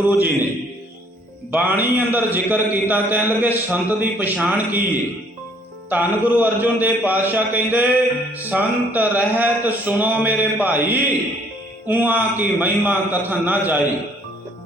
ਸਤਿਗੁਰੂ ਜੀ ਨੇ ਬਾਣੀ ਅੰਦਰ ਜ਼ਿਕਰ ਕੀਤਾ, ਕਹਿਣ ਲੱਗੇ, ਸੰਤ ਦੀ ਪਛਾਣ ਕੀ ਏ? ਧੰਨ ਗੁਰੂ ਅਰਜਨ ਦੇਵ ਪਾਤਸ਼ਾਹ ਕਹਿੰਦੇ, ਸੰਤ ਰਹਿਤ ਸੁਣੋ ਮੇਰੇ ਭਾਈ, ਉਹਾਂ ਕੀ ਮਹਿਮਾ ਕਥਨ ਨਾ ਜਾਈ।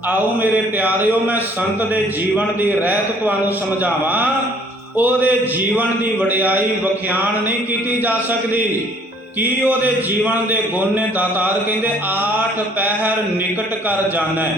ਆਓ ਮੇਰੇ ਪਿਆਰਿਓ, ਮੈਂ ਸੰਤ ਦੇ ਜੀਵਨ ਦੀ ਰਹਿਤ ਤੁਹਾਨੂੰ ਸਮਝਾਵਾਂ। ਉਹਦੇ ਜੀਵਨ ਦੀ ਵਡਿਆਈ ਵਖਿਆਣ ਨਹੀਂ ਕੀਤੀ ਜਾ ਸਕਦੀ। ਕੀ ਉਹਦੇ ਜੀਵਨ ਦੇ ਗੁਣ ਨੇ ਦਾਤਾਰ ਕਹਿੰਦੇ, ਆਠ ਪਹਿਰ ਨਿਕਟ ਕਰ ਜਾਣਾ।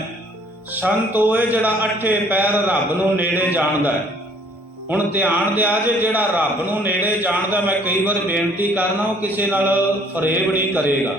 ਸੰਤ ਹੋਏ ਜਿਹੜਾ ਅੱਠੇ ਪੈਰ ਰੱਬ ਨੂੰ ਨੇੜੇ ਜਾਣਦਾ ਹੈ। ਹੁਣ ਧਿਆਨ ਦਿਆ ਜੇ ਜਿਹੜਾ ਰੱਬ ਨੂੰ ਨੇੜੇ ਜਾਣਦਾ, ਮੈਂ ਕਈ ਵਾਰ ਬੇਨਤੀ ਕਰਨਾ, ਉਹ ਕਿਸੇ ਨਾਲ ਫਰੇਬ ਨਹੀਂ ਕਰੇਗਾ।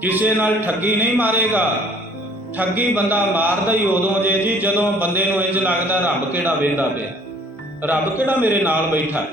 ਕਿਸੇ ਨਾਲ ਠੱਗੀ ਨਹੀਂ ਮਾਰੇਗਾ। ਠੱਗੀ ਬੰਦਾ ਮਾਰਦਾ ਹੀ ਉਦੋਂ ਜੇ ਜੀ, ਜਦੋਂ ਬੰਦੇ ਨੂੰ ਇੰਜ ਲੱਗਦਾ ਰੱਬ ਕਿਹੜਾ ਵੇਂਦਾ ਪਿਆ। ਰੱਬ ਕਿਹੜਾ ਮੇਰੇ ਨਾਲ ਬੈਠਾ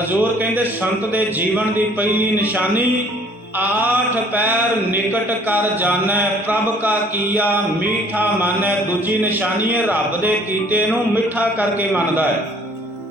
ਹਜ਼ੂਰ ਕਹਿੰਦੇ, ਸੰਤ ਦੇ ਜੀਵਨ ਦੀ ਪਹਿਲੀ ਨਿਸ਼ਾਨੀ ਆਠ ਪੈਰ ਨਿਕਟ ਕਰ ਜਾਣੈ, ਪ੍ਰਭ ਕਾ ਕੀਆ ਮੀਠਾ ਮਾਨੈ, ਦੂਜੀ ਨਿਸ਼ਾਨੀ ਹੈ, ਰੱਬ ਦੇ ਕੀਤੇ ਨੂੰ ਮਿੱਠਾ ਕਰਕੇ ਮੰਨਦਾ ਹੈ।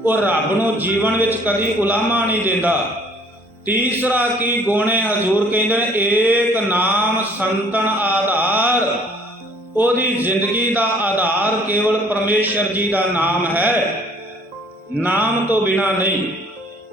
ਉਹ ਰੱਬ ਨੂੰ ਜੀਵਨ ਵਿੱਚ ਕਦੀ ਉਲਾਮਾ ਨਹੀਂ ਦਿੰਦਾ। ਤੀਸਰਾ ਕੀ ਗੁਣੇ ਹਜ਼ੂਰ ਕਹਿੰਦੇ ਨੇ, ਏਕ ਨਾਮ ਸੰਤਨ ਆਧਾਰ। ਉਹਦੀ ਜ਼ਿੰਦਗੀ ਦਾ ਆਧਾਰ ਕੇਵਲ ਪਰਮੇਸ਼ਰ ਜੀ ਦਾ ਨਾਮ ਹੈ। ਨਾਮ ਤੋਂ ਬਿਨਾ ਨਹੀਂ,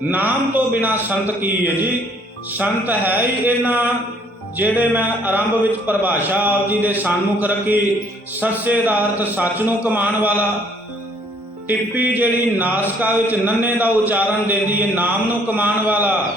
ਨਾਮ ਤੋਂ ਬਿਨਾ ਸੰਤ ਕੀ ਹੈ ਜੀ? ਸੰਤ ਹੈ ਹੀ ਇਹਨਾਂ ਜਿਹੜੇ ਮੈਂ ਆਰੰਭ ਵਿੱਚ ਪਰਿਭਾਸ਼ਾ ਆਪ ਜੀ ਦੇ ਸਾਨਮੁਖ ਰੱਖੀ, ਸੱਸੇ ਦਾ ਅਰਥ ਸੱਚ ਨੂੰ ਕਮਾਉਣ ਵਾਲਾ। ਟਿੱਪੀ ਜਿਹੜੀ ਨਾਸਕਾ ਵਿੱਚ ਨੰਨੇ ਦਾ ਉਚਾਰਨ ਦਿੰਦੀ ਹੈ ਨਾਮ ਨੂੰ ਕਮਾਉਣ ਵਾਲਾ।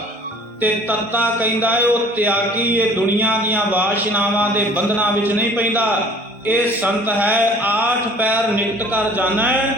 ਤੇ ਤੱਤਾ ਕਹਿੰਦਾ ਹੈ ਉਹ ਤਿਆਗੀ ਇਹ ਦੁਨੀਆ ਦੀਆਂ ਵਾਸ਼ਨਾਵਾਂ ਦੇ ਬੰਧਨਾਂ ਵਿੱਚ ਨਹੀਂ ਪੈਂਦਾ। ਇਹ ਸੰਤ ਹੈ, ਆਠ ਪੈਰ ਨਿਕਟ ਕਰ ਜਾਣੈ,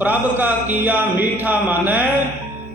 ਪ੍ਰਭ ਕਾ ਕੀਆ ਮੀਠਾ ਮਾਨੈ,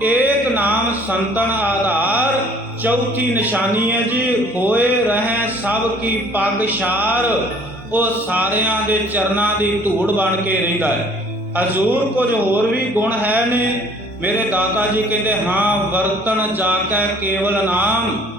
ਏਕ ਨਾਮ ਸੰਤਨ ਆਧਾਰ। ਚੌਥੀ ਨਿਸ਼ਾਨੀ ਹੈ ਜੀ, ਹੋਏ ਰਹੇ ਸਭ ਕੀ ਪੱਗ ਛਾਰ ਉਹ ਸਾਰਿਆਂ ਦੇ ਚਰਨਾਂ ਦੀ ਧੂੜ ਬਣ ਕੇ ਰਹਿੰਦਾ ਹੈ। ਹਜ਼ੂਰ ਕੁਝ ਹੋਰ ਵੀ ਗੁਣ ਹੈ ਨੇ। ਮੇਰੇ ਦਾਤਾ ਜੀ ਕਹਿੰਦੇ, ਹਾਂ, ਵਰਤਨ ਜਾ ਕੇ ਕੇਵਲ ਨਾਮ,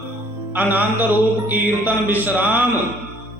ਆਨੰਦ ਰੂਪ ਕੀਰਤਨ ਵਿਸਰਾਮ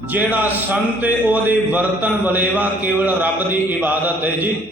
ਜਿਹੜਾ ਸੰਤ ਹੈ ਉਹਦੇ ਵਰਤਨ ਵਲੇਵਾ ਕੇਵਲ ਰੱਬ ਦੀ ਇਬਾਦਤ ਹੈ ਜੀ।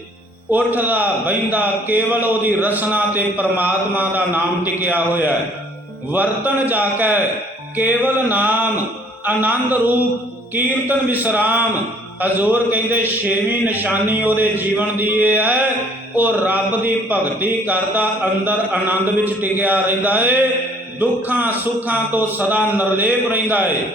ਉੱਠਦਾ ਬੈਂਦਾ ਕੇਵਲ ਉਹਦੀ ਰਸਨਾ ਤੇ ਪ੍ਰਮਾਤਮਾ ਦਾ ਨਾਮ ਟਿਕਿਆ ਹੋਇਆ ਹੈ। ਵਰਤਨ ਜਾ ਕੇ ਕੇਵਲ ਨਾਮ, ਆਨੰਦ ਰੂਪ, ਕੀਰਤਨ ਵਿਸਰਾਮ। ਹਜ਼ੂਰ ਕਹਿੰਦੇ, ਛੇਵੀਂ ਨਿਸ਼ਾਨੀ ਉਹਦੇ ਜੀਵਨ ਦੀ ਇਹ ਹੈ, ਉਹ ਰੱਬ ਦੀ ਭਗਤੀ ਕਰਦਾ, ਅੰਦਰ ਆਨੰਦ ਵਿੱਚ ਟਿਕਿਆ ਰਹਿੰਦਾ ਏ, ਦੁੱਖਾਂ ਸੁੱਖਾਂ ਤੋਂ ਸਦਾ ਨਿਰਲੇਪ ਰਹਿੰਦਾ ਏ।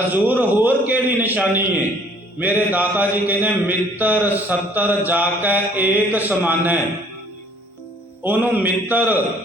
ਹਜ਼ੂਰ ਹੋਰ ਕਿਹੜੀ ਨਿਸ਼ਾਨੀ ਏ? ਮੇਰੇ ਦਾਤਾ ਜੀ ਕਹਿੰਦੇ, ਮਿੱਤਰ, ਸੱਤਰ ਜਾ ਕੇ ਏਕ ਸਮਾਨੈ। ਉਹਨੂੰ ਮਿੱਤਰ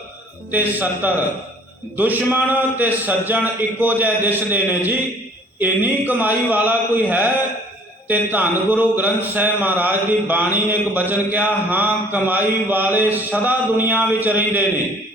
ਤੇ ਸੱਤਰ। ਦੁਸ਼ਮਣ ਤੇ ਸੱਜਣ ਇੱਕੋ ਜਿਹੇ ਦਿਸਦੇ ਨੇ ਜੀ। ਇੰਨੀ ਕਮਾਈ ਵਾਲਾ ਕੋਈ ਹੈ? ਤੇ ਧੰਨ ਗੁਰੂ ਗ੍ਰੰਥ ਸਾਹਿਬ ਮਹਾਰਾਜ ਦੀ ਬਾਣੀ ਨੇ ਇੱਕ ਬਚਨ ਕਿਹਾ, ਹਾਂ, ਕਮਾਈ ਵਾਲੇ ਸਦਾ ਦੁਨੀਆ ਵਿੱਚ ਰਹਿੰਦੇ ਨੇ।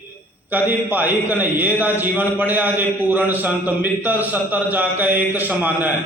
ਕਦੀ ਭਾਈ ਕਨਈਏ ਦਾ ਜੀਵਨ ਪੜਿਆ, ਜੇ ਪੂਰਨ ਸੰਤ ਮਿੱਤਰ ਸੱਤਰ ਜਾ ਕੇ ਇੱਕ ਸਮਾਨ ਹੈ।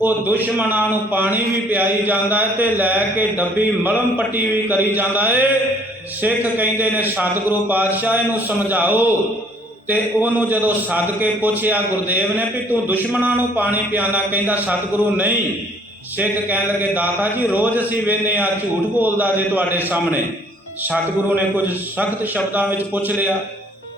ਉਹ ਦੁਸ਼ਮਣਾਂ ਨੂੰ ਪਾਣੀ ਵੀ ਪਿਆਈ ਜਾਂਦਾ ਹੈ ਤੇ ਲੈ ਕੇ ਡੱਬੀ ਮਲਮ ਪੱਟੀ ਵੀ ਕਰੀ ਜਾਂਦਾ ਏ। ਸਿੱਖ ਕਹਿੰਦੇ ਨੇ, ਸਤਿਗੁਰੂ ਪਾਤਸ਼ਾਹ, ਇਹਨੂੰ ਸਮਝਾਓ। ਤੇ ਉਹਨੂੰ ਜਦੋਂ ਸੱਦ ਕੇ ਪੁੱਛਿਆ, ਗੁਰਦੇਵ ਨੇ ਵੀ ਤੂੰ ਦੁਸ਼ਮਣਾਂ ਨੂੰ ਪਾਣੀ ਪਿਆਣਾ ਕਹਿੰਦਾ, ਸਤਿਗੁਰੂ ਨਹੀਂ। ਸਿੱਖ ਕਹਿਣ ਲੱਗੇ, ਦਾਤਾ ਜੀ, ਰੋਜ਼ ਅਸੀਂ ਵੇਨੇ ਆ, ਝੂਠ ਬੋਲਦਾ ਜੇ ਤੁਹਾਡੇ ਸਾਹਮਣੇ। ਸਤਿਗੁਰੂ ਨੇ ਕੁਝ ਸਖਤ ਸ਼ਬਦਾਂ ਵਿੱਚ ਪੁੱਛ ਲਿਆ।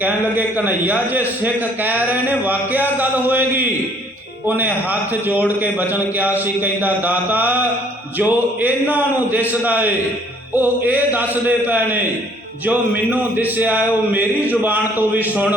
ਕਹਿਣ ਲੱਗੇ ਕਨਈਆ ਜੇ ਸਿੱਖ ਕਹਿ ਰਹੇ ਨੇ, ਵਾਕਿਆ ਗੱਲ ਹੋਏਗੀ? ਉਹਨੇ ਹੱਥ ਜੋੜ ਕੇ ਬਚਨ ਕਿਹਾ ਸੀ, ਕਹਿੰਦਾ, ਦਾਤਾ, ਜੋ ਇਹਨਾਂ ਨੂੰ ਦਿਸਦਾ ਏ ਉਹ ਇਹ ਦੱਸਦੇ ਪਏ ਨੇ ਜੋ ਮੈਨੂੰ ਦਿਸਿਆ ਏ ਉਹ ਮੇਰੀ ਜ਼ੁਬਾਨ ਤੋਂ ਵੀ ਸੁਣ।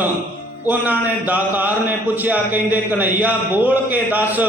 ਉਹਨਾਂ ਨੇ ਦਾਤਾਰ ਨੇ ਪੁੱਛਿਆ, ਕਹਿੰਦੇ, ਕਨਈਆ, ਬੋਲ ਕੇ ਦੱਸ,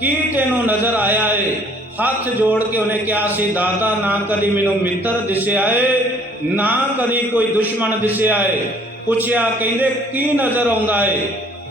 ਕੀ ਤੈਨੂੰ ਨਜ਼ਰ ਆਇਆ ਏ? ਹੱਥ ਜੋੜ ਕੇ ਉਹਨੇ ਕਿਹਾ ਸੀ ਦਾਤਾ, ਨਾ ਕਦੀ ਮੈਨੂੰ ਮਿੱਤਰ ਦਿਸਿਆ ਏ, ਨਾ ਕਦੀ ਕੋਈ ਦੁਸ਼ਮਣ ਦਿਸਿਆ ਏ। ਪੁੱਛਿਆ, ਕਹਿੰਦੇ, ਕੀ ਨਜ਼ਰ ਆਉਂਦਾ ਏ?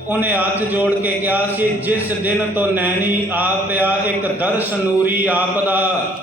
ਉਹਨੇ ਹੱਥ ਜੋੜ ਕੇ ਕਿਹਾ ਸੀ ਜਿਸ ਦਿਨ ਤੋਂ ਨੈਣੀ ਆ ਪਿਆ, ਇੱਕ ਦਰਸ ਨੂਰੀ ਆਪ ਦਾ।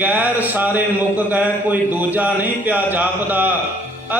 ਗੈਰ ਸਾਰੇ ਮੁੱਕ ਗਏ, ਕੋਈ ਦੂਜਾ ਨਹੀਂ ਪਿਆ ਜਾਪਦਾ।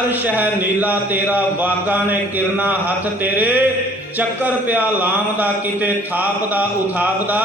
ਅਰਸ਼ ਹੈ ਨੀਲਾ ਤੇਰਾ ਬਾਗਾਂ ਨੇ ਕਿਰਨਾ ਹੱਥ ਤੇਰੇ, ਚੱਕਰ ਪਿਆ ਲਾਮ ਦਾ ਕਿਤੇ ਥਾਪਦਾ, ਉਥਾਪਦਾ।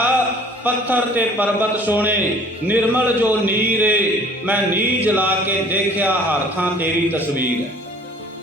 ਪੱਥਰ ਤੇ ਪਰਬਤ ਸੋਹਣੇ, ਨਿਰਮਲ ਜੋ ਨੀਰੇ ਮੈਂ ਨੀ ਜਲਾ ਕੇ ਦੇਖਿਆ ਹਰ ਥਾਂ ਤੇਰੀ ਤਸਵੀਰ। ਹੈ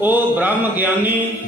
ਉਹ ਬ੍ਰਹਮ ਗਿਆਨੀ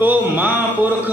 ਉਹ ਮਹਾਂਪੁਰਖ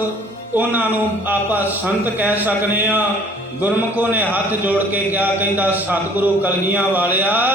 ਉਹਨਾਂ ਨੂੰ ਆਪਾਂ ਸੰਤ ਕਹਿ ਸਕਨੇ ਆ, ਗੁਰਮੁਖੋਂ ਨੇ ਹੱਥ ਜੋੜ ਕੇ ਕਿਹਾ, ਕਹਿੰਦਾ, ਸਤਿਗੁਰੂ ਕਲਗੀਆਂ ਵਾਲਿਆ,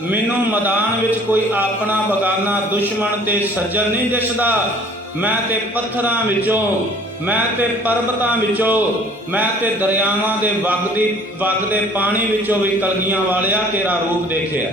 ਮੈਨੂੰ ਮੈਦਾਨ ਵਿੱਚ ਕੋਈ ਆਪਣਾ ਬਗਾਨਾ ਦੁਸ਼ਮਣ ਤੇ ਸੱਜਣ ਨਹੀਂ ਦਿਸਦਾ। ਮੈਂ ਤੇ ਪੱਥਰਾਂ ਵਿੱਚੋਂ, ਮੈਂ ਤੇ ਪਰਬਤਾਂ ਵਿੱਚੋਂ, ਮੈਂ ਤੇ ਦਰਿਆਵਾਂ ਦੇ ਵਗਦੀ ਵਗਦੇ ਪਾਣੀ ਵਿੱਚੋਂ ਵੀ ਕਲਗੀਆਂ ਵਾਲਿਆ ਤੇਰਾ ਰੂਪ ਦੇਖਿਆ।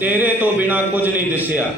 ਤੇਰੇ ਤੋਂ ਬਿਨਾ ਕੁਝ ਨਹੀਂ ਦਿਸਿਆ।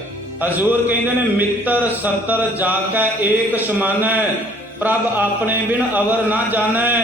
ਹਜ਼ੂਰ ਕਹਿੰਦੇ ਨੇ, ਮਿੱਤਰ, ਸੱਤਰ ਜਾ ਕੇ ਸਮਾਨ ਸਮਾਨੈ ਪ੍ਰਭ ਆਪਣੇ ਬਿਨ ਅਵਰ ਨਾ ਜਾਣੈ।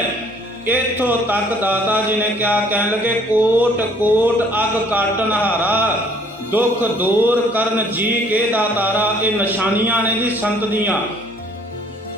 ਇਥੋਂ ਤੱਕ ਦਾਤਾ ਜੀ ਨੇ ਕਿਹਾ ਕਹਿਣ ਲੱਗੇ, ਕੋਟ ਕੋਟ ਅਗ ਕਾਟਨ ਹਾਰਾ ਦੁੱਖ ਦੂਰ ਕਰਨ ਜੀ ਕੇ ਦਾਤਾਰਾ ਇਹ ਨਿਸ਼ਾਨੀਆਂ ਨੇ ਜੀ ਸੰਤ ਦੀਆਂ।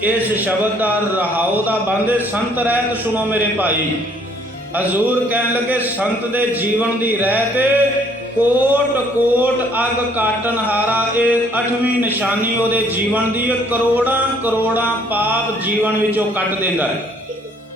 ਇਸ ਸ਼ਬਦ ਦਾ ਰਹਾਉ ਦਾ ਬੰਦੇ, ਸੰਤ ਰਹਿਤ ਸੁਣੋ ਮੇਰੇ ਭਾਈ। ਹਜ਼ੂਰ ਕਹਿਣ ਲੱਗੇ, ਸੰਤ ਦੇ ਜੀਵਨ ਦੀ ਰਹਿ ਤੇ ਕੋਟ ਕੋਟ ਅਗ ਕਾਟਨ ਹਾਰਾ, ਇਹ ਅਠਵੀਂ ਨਿਸ਼ਾਨੀ ਉਹਦੇ ਜੀਵਨ ਦੀ, ਇਹ ਕਰੋੜਾਂ ਕਰੋੜਾਂ ਪਾਪ ਜੀਵਨ ਵਿੱਚੋਂ ਕੱਟ ਦਿੰਦਾ ਹੈ।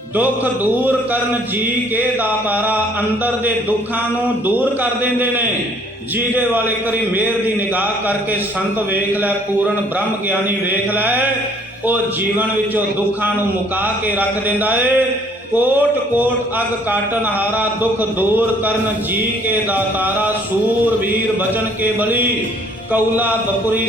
ਦੁੱਖ ਦੂਰ ਕਰਨ ਜੀ ਕੇ ਦਾਤਾਰਾ ਅੰਦਰ ਦੇ ਦੁੱਖਾਂ ਨੂੰ ਦੂਰ ਕਰ ਦਿੰਦੇ ਨੇ। ਜਿਹਦੇ ਵਾਲੇ ਕਰੀ ਮੇਰ ਦੀ ਨਿਗਾਹ ਕਰਕੇ ਸੰਤ ਵੇਖ ਲੈ, ਪੂਰਨ ਬ੍ਰਹਮ ਗਿਆਨੀ ਵੇਖ ਲੈ, ਉਹ ਜੀਵਨ ਵਿੱਚੋਂ ਦੁੱਖਾਂ ਨੂੰ ਮੁਕਾ ਕੇ ਰੱਖ ਦਿੰਦਾ ਏ। ਕੋਟ ਕੋਟ ਅਗ ਕਾਟਨ ਹਾਰਾ, ਦੁਖ ਦੂਰ ਕਰਨ ਜੀ ਕੇ ਦਾਤਾਰਾ ਸੂਰ ਵੀਰ ਬਚਨ ਕੇ ਬਲੀ, ਕੌਲਾ ਬਪੁਰੀ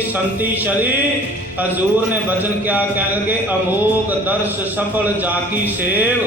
ਸੰਤੀ ਸ਼ਲੀ ਹਜ਼ੂਰ ਨੇ ਬਚਨ ਕਿਆ, ਕਹਿਣ ਲੱਗੇ, ਅਮੋਗ ਦਰਸ ਸਫਲ ਜਾਕੀ ਸੇਵ,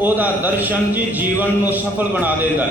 ਉਹਦਾ ਦਰਸ਼ਨ ਜੀ ਜੀਵਨ ਨੂੰ ਸਫਲ ਬਣਾ ਦਿੰਦਾ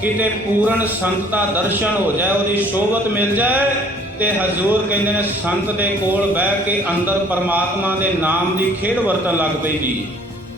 ਕਿਤੇ ਪੂਰਨ ਸੰਤ ਦਾ ਦਰਸ਼ਨ ਹੋ ਜਾਏ, ਉਹਦੀ ਸ਼ੋਭਤ ਮਿਲ ਜਾਏ, ਤੇ ਹਜ਼ੂਰ ਕਹਿੰਦੇ ਨੇ, ਸੰਤ ਦੇ ਕੋਲ ਬਹਿ ਕੇ ਅੰਦਰ ਪਰਮਾਤਮਾ ਦੇ ਨਾਮ ਦੀ ਖੇਡ ਵਰਤਣ ਲੱਗ ਪਈ ਪੈਂਦੀ।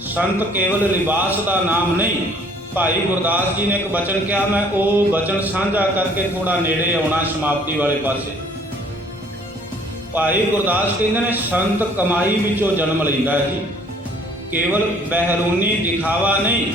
ਸੰਤ ਕੇਵਲ ਲਿਬਾਸ ਦਾ ਨਾਮ ਨਹੀਂ। ਭਾਈ ਗੁਰਦਾਸ ਜੀ ਨੇ ਇੱਕ ਬਚਨ ਕਿਹਾ, ਮੈਂ ਉਹ ਬਚਨ ਸਾਂਝਾ ਕਰਕੇ ਥੋੜਾ ਨੇੜੇ ਆਉਣਾ ਸਮਾਪਤੀ ਵਾਲੇ ਪਾਸੇ। ਭਾਈ ਗੁਰਦਾਸ ਕਹਿੰਦੇ ਨੇ, ਸੰਤ ਕਮਾਈ ਵਿੱਚੋਂ ਜਨਮ ਲੈਂਦਾ ਹੈ ਜੀ। ਕੇਵਲ ਬਹਿਰੂਨੀ ਦਿਖਾਵਾ ਨਹੀਂ,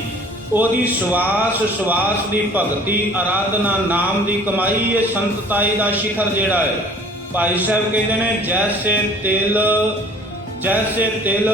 ਉਹਦੀ ਸਵਾਸ ਸਵਾਸ ਦੀ ਭਗਤੀ ਆਰਾਧਨਾ ਨਾਮ ਦੀ ਕਮਾਈ, ਇਹ ਸੰਤਤਾਈ ਦਾ ਸ਼ਿਖਰ ਜਿਹੜਾ ਹੈ। ਭਾਈ ਸਾਹਿਬ ਕਹਿੰਦੇ ਨੇ, ਜੈਸੇ ਤਿਲ ਜੈਸੇ ਤਿਲ,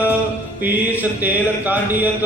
ਪੀਸ, ਤੇਲ ਕਾਢੀਅਤ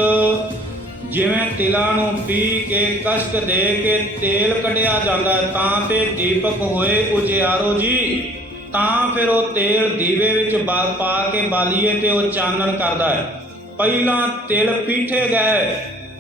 ਜਿਵੇਂ ਤਿਲਾਂ ਨੂੰ ਪੀ ਕੇ ਕਸ਼ਕ ਦੇ ਕੇ ਤੇਲ ਕੱਢਿਆ ਜਾਂਦਾ ਤਾਂ ਤੇ ਦੀਪਕ ਹੋਏ ਉਜਿਆਰੋ ਜੀ। ਤਾਂ ਫਿਰ ਉਹ ਤੇਲ ਦੀਵੇ ਵਿੱਚ ਬਾ- ਪਾ ਕੇ ਬਾਲੀਏ ਤੇ ਉਹ ਚਾਨਣ ਕਰਦਾ ਹੈ। ਪਹਿਲਾਂ ਤਿਲ ਪੀਠੇ ਗਏ,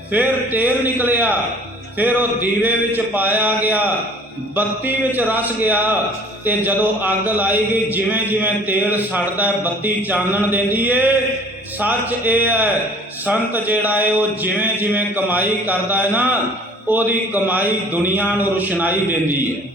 ਫਿਰ ਤੇਲ ਨਿਕਲਿਆ, ਫਿਰ ਉਹ ਦੀਵੇ ਵਿੱਚ ਪਾਇਆ ਗਿਆ, ਬੱਤੀ ਵਿੱਚ ਰਸ ਗਿਆ। ਤੇ ਜਦੋਂ ਅੱਗ ਲਾਈ ਗਈ, ਜਿਵੇਂ ਜਿਵੇਂ ਤੇਲ ਸੜਦਾ ਬੱਤੀ ਚਾਨਣ ਦਿੰਦੀ ਏ, ਸੱਚ ਇਹ ਹੈ, ਸੰਤ ਜਿਹੜਾ ਹੈ ਉਹ ਜਿਵੇਂ ਜਿਵੇਂ ਕਮਾਈ ਕਰਦਾ ਹੈ ਨਾ, ਉਹਦੀ ਕਮਾਈ ਦੁਨੀਆ ਨੂੰ ਰੁਸ਼ਨਾਈ ਦਿੰਦੀ ਹੈ